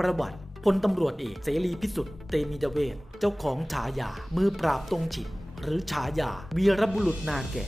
ประวัติพลตำรวจเอกเสรีพิสุทธิ์เตมียเวทเจ้าของฉายา มือปราบตรงฉินหรือฉายาวีรบุรุษนาแก่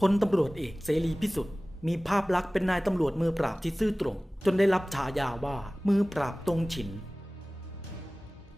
พลตำรวจเอกเสรีพิสุทธิ์มีภาพลักษณ์เป็นนายตำรวจมือปราบที่ซื่อตรง จนได้รับฉายาว่ามือปราบตรงฉิน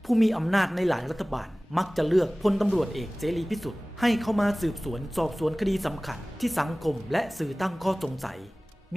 ผู้มีอำนาจในหลายรัฐบาลมักจะเลือกพลตำรวจเอกเสรีพิสุทธิ์ให้เข้ามาสืบสวนสอบสวนคดีสำคัญที่สังคมและสื่อตั้งข้อสงสัย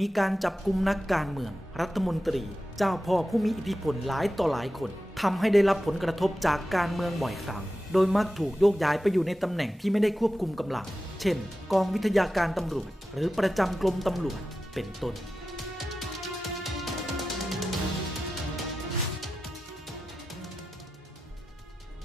มีการจับกลุ่มนักการเมือง รัฐมนตรี เจ้าพ่อผู้มีอิทธิพลหลายต่อหลายคนทำให้ได้รับผลกระทบจากการเมืองบ่อยครั้ง โดยมักถูกโยกย้ายไปอยู่ในตำแหน่งที่ไม่ได้ควบคุมกำลัง เช่น กองวิทยาการตำรวจ หรือประจำกรมตำรวจ เป็นต้น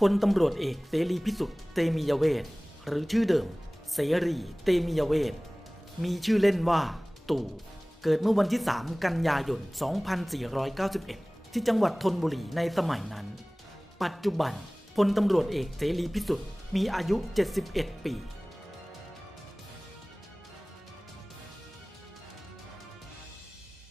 พลตำรวจเอกเสรีพิสุทธิ์เตมียเวทหรือชื่อเดิม เสรี เตมียเวทมีชื่อเล่นว่าตู่ เกิดเมื่อวันที่ 3 กันยายน 2491 ที่จังหวัดธนบุรีในสมัยนั้น ปัจจุบันพลตำรวจเอกเสรีพิสุทธิ์มีอายุ 71 ปี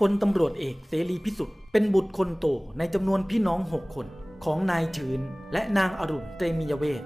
พลตำรวจเอกเสรีพิสุทธิ์เป็นบุตรคนโตในจำนวนพี่น้อง 6 คนของนายชืนและนางอรุณเตมียเวท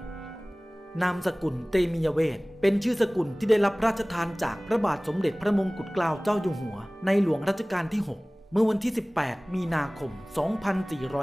นามสกุลเตมียเวทเป็นชื่อสกุลที่ได้รับราชทานจากพระบาทสมเด็จพระมงกุฎเกล้าเจ้าอยู่หัว ในหลวงรัชกาลที่ 6 เมื่อวันที่ 18 มีนาคม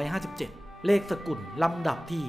2457 เลขสกุลลำดับที่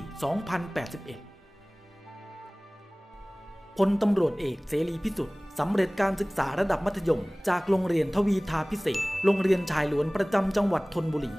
2081 พลตำรวจเอกเสรีพิสุทธิ์สำเร็จการศึกษาระดับมัธยม จากโรงเรียนทวีทาพิเศษ โรงเรียนชายล้วนประจำจังหวัดธนบุรี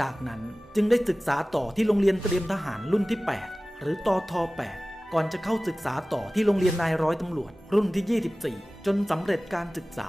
จากนั้นจึงได้ศึกษาต่อที่โรงเรียนเตรียมทหารรุ่นที่ 8 หรือตอท8 ก่อนจะเข้าศึกษาต่อที่โรงเรียนนายร้อยตำรวจ รุ่นที่ 24 จนสำเร็จการศึกษา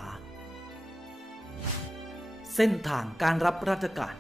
เส้นทางการรับราชการ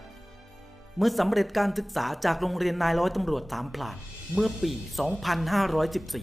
เมื่อสำเร็จการศึกษาจากโรงเรียนนายร้อยตำรวจสามพลาน เมื่อปี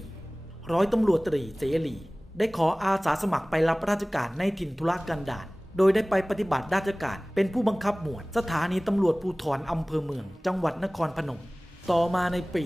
2514 ร้อยตำรวจตรีเสรีได้ขออาสาสมัครไปรับราชการในถิ่นทุรกันดารโดยได้ไปปฏิบัติราชการเป็นผู้บังคับหมวด สถานีตำรวจภูธรอำเภอเมือง จังหวัดนครพนม ต่อมาในปี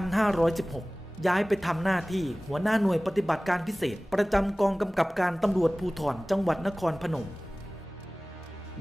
2516 ย้ายไปทำหน้าที่หัวหน้าหน่วยปฏิบัติการพิเศษ ประจำกองกำกับการตำรวจภูธรจังหวัดนครพนม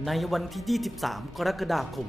ในวันที่ 23 กรกฎาคม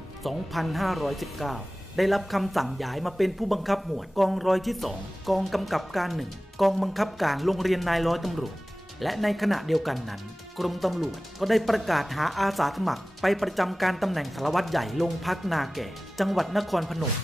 2519 ได้รับคำสั่งย้ายมาเป็นผู้บังคับหมวดกองร้อยที่ 2 กองกำกับการหนึ่งกองบังคับการโรงเรียนนายร้อยตำรวจ และในขณะเดียวกันนั้นกรมตำรวจก็ได้ประกาศหาอาสาสมัคร ไปประจำการตำแหน่งสารวัตรใหญ่ลงพักนาแก่ จังหวัดนครพนม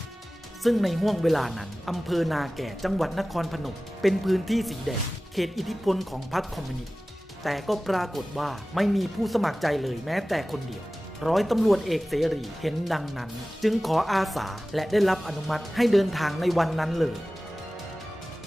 ซึ่งในห่วงเวลานั้นอำเภอนาแก่จังหวัดนครพนมเป็นพื้นที่สีแดงเขตอิทธิพลของพรรคคอมมิวนิสต์แต่ก็ปรากฏว่าไม่มีผู้สมัครใจเลยแม้แต่คนเดียว ร้อยตำรวจเอกเสรีเห็นดังนั้น จึงขออาสาและได้รับอนุมัติให้เดินทางในวันนั้นเลย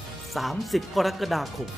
30 กรกฎาคม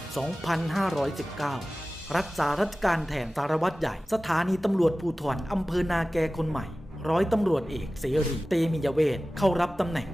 2519 รักษาราชการแทนสารวัตรใหญ่ สถานีตำรวจภูธรอำเภอนาแกคนใหม่ ร้อยตำรวจเอกเสรี เตมียเวทเข้ารับตำแหน่ง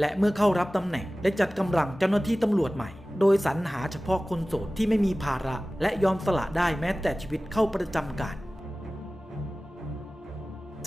และเมื่อเข้ารับตำแหน่งได้จัดกำลังเจ้าหน้าที่ตำรวจใหม่ โดยสรรหาเฉพาะคนโสดที่ไม่มีภาระ และยอมสละได้แม้แต่ชีวิตเข้าประจำการ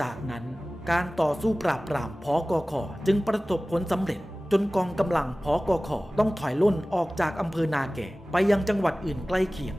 จากนั้นการต่อสู้ปราบปรามพอกอขอจึงประสบผลสำเร็จ จนกองกำลังพอกอขอต้องถอยร่นออกจากอำเภอนาแก่ไปยังจังหวัดอื่นใกล้เคียง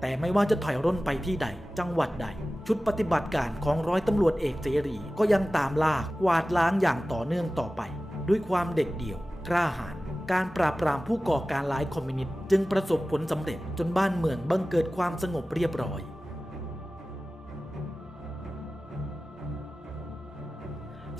แต่ไม่ว่าจะถอยร่นไปที่ใด จังหวัดใด ชุดปฏิบัติการของร้อยตำรวจเอกเสรี ก็ยังตามล่ากวาดล้างอย่างต่อเนื่องต่อไป ด้วยความเด็ดเดี่ยว กล้าหาญการปราบปรามผู้ก่อการร้ายคอมมิวนิสต์จึงประสบผลสำเร็จจนบ้านเมืองบังเกิดความสงบเรียบร้อย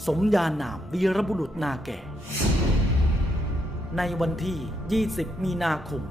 สมญานามวีรบุรุษนาแก่ ในวันที่ 20 มีนาคม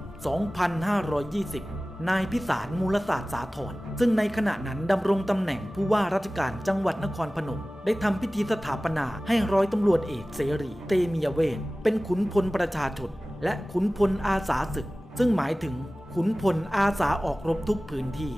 2520 นายพิสารมูลศาสตร์สาธรซึ่งในขณะนั้นดำรงตำแหน่งผู้ว่าราชการจังหวัดนครพนม ได้ทำพิธีสถาปนาให้ร้อยตำรวจเอกเสรี เตมียเวทเป็นขุนพลประชาชนและขุนพลอาสาศึก ซึ่งหมายถึงขุนพลอาสาออกรบทุกพื้นที่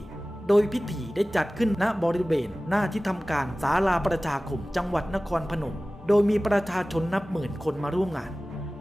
โดยพิธีได้จัดขึ้นณบริเวณหน้าที่ทำการศาลาประชาคมจังหวัดนครพนม โดยมีประชาชนนับหมื่นคนมาร่วมงาน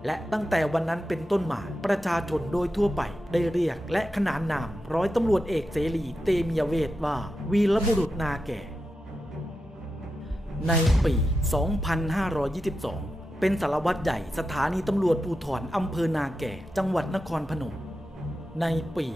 และตั้งแต่วันนั้นเป็นต้นมาประชาชนโดยทั่วไปได้เรียกและขนานนามร้อยตำรวจเอกเสรีเตมียเวทว่า วีรบุรุษนาแก่ ในปี 2522 เป็นสารวัตรใหญ่สถานีตำรวจภูธรอำเภอนาแก่ จังหวัดนครพนม ในปี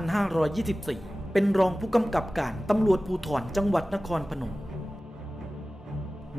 2524 เป็นรองผู้กำกับการตำรวจภูธรจังหวัดนครพนม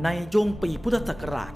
ในช่วงปีพุทธศักราช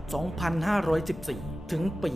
2514 ถึงปี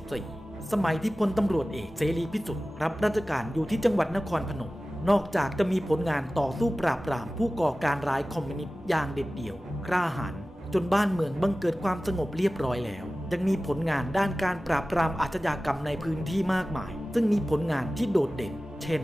2524 สมัยที่พลตำรวจเอกเสรีพิสุทธิ์รับราชการอยู่ที่จังหวัดนครพนม นอกจากจะมีผลงานต่อสู้ปราบปรามผู้ก่อการร้ายคอมมิวนิสต์อย่างเด็ดเดี่ยวกล้าหาญจนบ้านเมืองบังเกิดความสงบเรียบร้อยแล้ว ยังมีผลงานด้านการปราบปรามอาชญากรรมในพื้นที่มากมาย ซึ่งมีผลงานที่โดดเด่น เช่น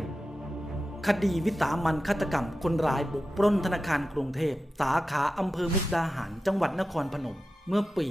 คดีวิสามันฆาตกรรมคนร้ายบุกปล้นธนาคารกรุงเทพ สาขาอำเภอมุกดาหาร จังหวัดนครพนม เมื่อปี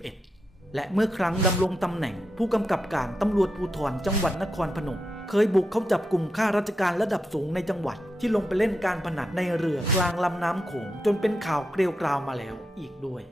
2521 และเมื่อครั้งดำรงตำแหน่ง ผู้กำกับการตำรวจภูธรจังหวัดนครพนม เคยบุกเข้าจับกลุ่มข้าราชการระดับสูงในจังหวัด ที่ลงไปเล่นการพนันในเรือกลางลำน้ำโขงจนเป็นข่าวเกลียวกราวมาแล้วอีกด้วย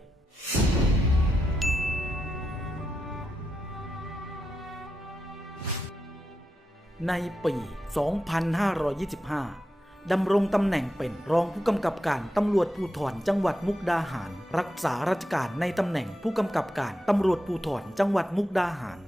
ในปี 2525 ดำรงตำแหน่งเป็นรองผู้กำกับการตำรวจภูธรจังหวัดมุกดาหาร รักษาราชการในตำแหน่งผู้กำกับการตำรวจภูธรจังหวัดมุกดาหาร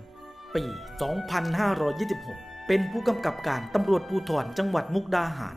ปี 2526 เป็นผู้กำกับการตำรวจภูธรจังหวัดมุกดาหาร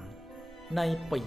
ในปี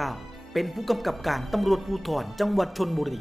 2529 เป็นผู้กำกับการตำรวจภูธรจังหวัดชนบุรี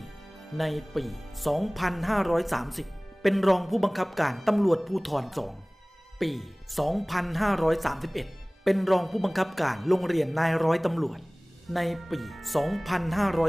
ในปี 2530 เป็นรองผู้บังคับการตำรวจภูธรสองปี 2531 เป็นรองผู้บังคับการโรงเรียนนายร้อยตำรวจ ในปี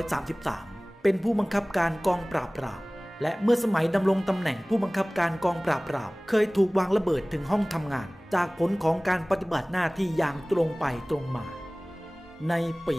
2533 เป็นผู้บังคับการกองปราบปรามและเมื่อสมัยดำรงตำแหน่งผู้บังคับการกองปราบปรามเคยถูกวางระเบิดถึงห้องทำงาน จากผลของการปฏิบัติหน้าที่อย่างตรงไปตรงมา ในปี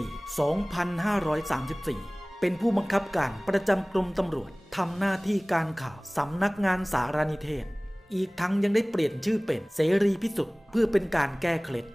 2534 เป็นผู้บังคับการประจำกรมตำรวจทำหน้าที่การข่าวสำนักงานสารนิเทศ อีกทั้งยังได้เปลี่ยนชื่อเป็นเสรีพิสุทธิ์เพื่อเป็นการแก้เคล็ด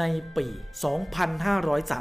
ในปี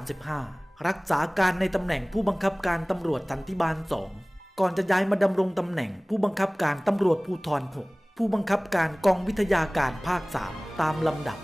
2535 รักษาการในตำแหน่งผู้บังคับการตำรวจสันติบาล 2 ก่อนจะย้ายมาดำรงตำแหน่งผู้บังคับการตำรวจภูธร 6 ผู้บังคับการกองวิทยาการภาค 3 ตามลำดับ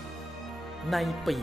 ในปี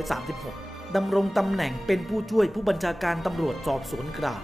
2536 ดำรงตำแหน่งเป็นผู้ช่วยผู้บัญชาการตำรวจสอบสวนกลาง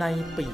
ในปี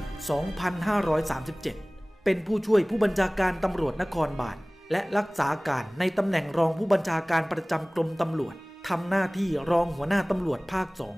2537 เป็นผู้ช่วยผู้บัญชาการตำรวจนครบาล และรักษาการในตำแหน่งรองผู้บัญชาการประจำกรมตำรวจทำหน้าที่รองหัวหน้าตำรวจภาคสอง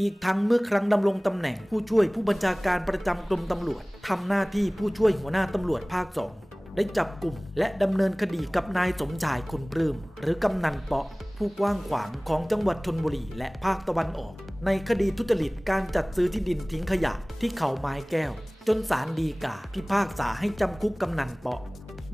อีกทั้งเมื่อครั้งดำรงตำแหน่งผู้ช่วยผู้บัญชาการประจำกรมตำรวจทำหน้าที่ผู้ช่วยหัวหน้าตำรวจภาคสองได้จับกลุ่มและดำเนินคดีกับนายสมชายคุณปลื้มหรือกำนันเปาะ ผู้กว้างขวางของจังหวัดชนบุรีและภาคตะวันออก ในคดีทุจริตการจัดซื้อที่ดินทิ้งขยะที่เขาไม้แก้ว จนศาลฎีกาพิพากษาให้จำคุกกำนันเปาะ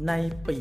ในปี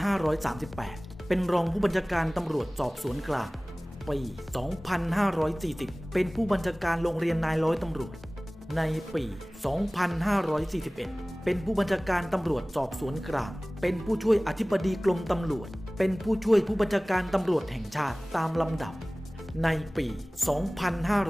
2538 เป็นรองผู้บัญชาการตำรวจสอบสวนกลาง ปี 2540 เป็นผู้บัญชาการโรงเรียนนายร้อยตำรวจ ในปี 2541 เป็นผู้บัญชาการตำรวจสอบสวนกลาง เป็นผู้ช่วยอธิบดีกรมตำรวจ เป็นผู้ช่วยผู้บัญชาการตำรวจแห่งชาติตามลำดับ ในปี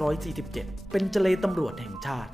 2547 เป็นเจเลตำรวจแห่งชาติ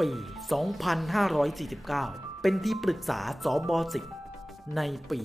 ปี 2549 เป็นที่ปรึกษาสบสิบในปี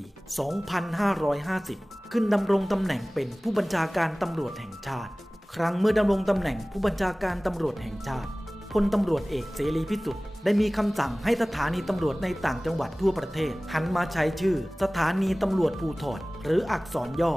2550 ขึ้นดำรงตำแหน่งเป็นผู้บัญชาการตำรวจแห่งชาติ ครั้งเมื่อดำรงตำแหน่งผู้บัญชาการตำรวจแห่งชาติพลตำรวจเอกเสรีพิสุทธิ์ได้มีคำสั่งให้สถานีตำรวจในต่างจังหวัดทั่วประเทศ หันมาใช้ชื่อ สถานีตำรวจภูธรหรืออักษรย่อ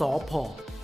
สอพ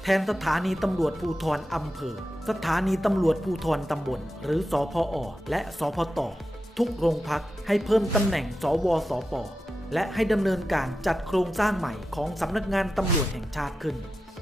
แทนสถานีตำรวจภูธรอำเภอ สถานีตำรวจภูธรตำบล หรือสอพอและสพต ทุกโรงพักให้เพิ่มตำแหน่งสวสปและให้ดำเนินการจัดโครงสร้างใหม่ของสำนักงานตำรวจแห่งชาติขึ้น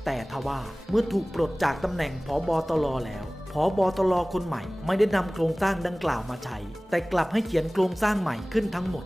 แต่ทว่าเมื่อถูกปลดจากตำแหน่งผอบอตรแล้วผอบอตรคนใหม่ไม่ได้นำโครงสร้างดังกล่าวมาใช้ แต่กลับให้เขียนโครงสร้างใหม่ขึ้นทั้งหมด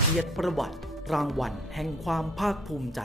เกียรติประวัติ รางวัลแห่งความภาคภูมิใจ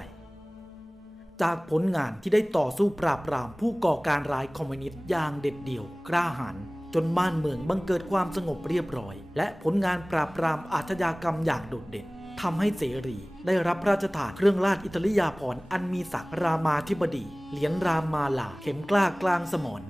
จากผลงานที่ได้ต่อสู้ปราบปรามผู้ก่อการร้ายคอมมิวนิสต์อย่างเด็ดเดี่ยวกล้าหาญ จนบ้านเมืองบังเกิดความสงบเรียบร้อย และผลงานปราบปรามอาชญากรรมอย่างโดดเด่นทำให้เสรีได้รับพระราชทานเครื่องราชอิตริยาภรณ์อันมีศักดิ์รามาธิบดี เหรียญรามาลา เข็มกล้ากลางสมร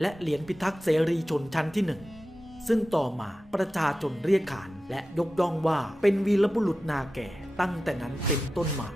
และเหรียญพิทักษ์เสรีชนชั้นที่หนึ่งซึ่งต่อมาประชาชนเรียกขานและยกย่องว่าเป็นวีรบุรุษนาแก่ตั้งแต่นั้นเป็นต้นมา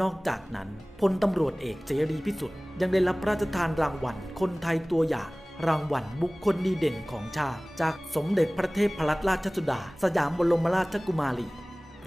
นอกจากนั้นพลตำรวจเอกเสรีพิสุทธิ์ยังได้รับพระราชทานรางวัลคนไทยตัวอย่าง รางวัลบุคคลดีเด่นของชาติ จากสมเด็จพระเทพรัตนราชสุดา สยามบรมราชกุมารี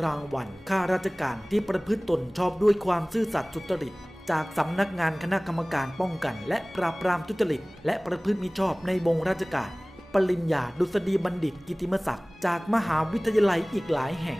รางวัลข้าราชการที่ประพฤติตนชอบด้วยความซื่อสัตย์สุจริต จากสำนักงานคณะกรรมการป้องกัน และปราบปรามทุจริต และประพฤติมิชอบในวงราชการ ปริญญาดุษฎีบัณฑิตกิติมศักดิ์จากมหาวิทยาลัยอีกหลายแห่ง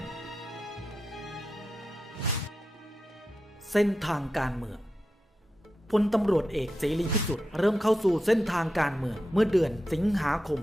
เส้นทางการเมือง พลตำรวจเอกเสรีพิสุทธิ์เริ่มเข้าสู่เส้นทางการเมืองเมื่อเดือนสิงหาคม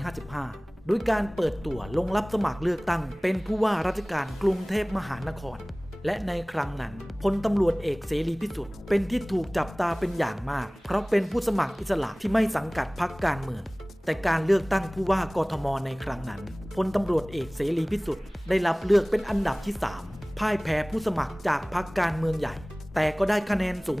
2555ด้วยการเปิดตัวลงรับสมัครเลือกตั้ง เป็นผู้ว่าราชการกรุงเทพมหานคร และในครั้งนั้นพลตำรวจเอกเสรีพิสุทธิ์เป็นที่ถูกจับตาเป็นอย่างมาก เพราะเป็นผู้สมัครอิสระที่ไม่สังกัดพรรคการเมือง แต่การเลือกตั้งผู้ว่ากทมในครั้งนั้นพลตำรวจเอกเสรีพิสุทธิ์ได้รับเลือกเป็นอันดับที่ 3 พ่ายแพ้ผู้สมัครจากพรรคการเมืองใหญ่ แต่ก็ได้คะแนนสูง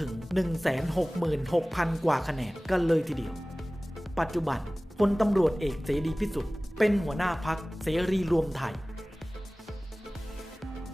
ถึง 166,000 กว่าคะแนนกันเลยทีเดียว ปัจจุบันพลตำรวจเอกเสรีพิสุทธิ์เป็นหัวหน้าพักเสรีรวมไทย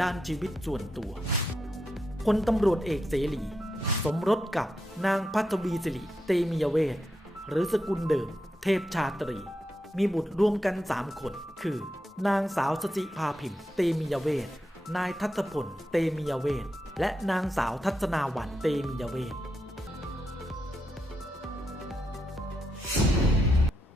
ด้านชีวิตส่วนตัวพลตำรวจเอกเสรี สมรสกับนางพัทวีสิริเตมียเวทหรือสกุลเดิม เทพชาตรี มีบุตรร่วมกัน 3 คน คือ นางสาวสจิภาพิมเตมียเวทนายทัศพล เตมียเวท และนางสาวทัศนาวันเตมียเวท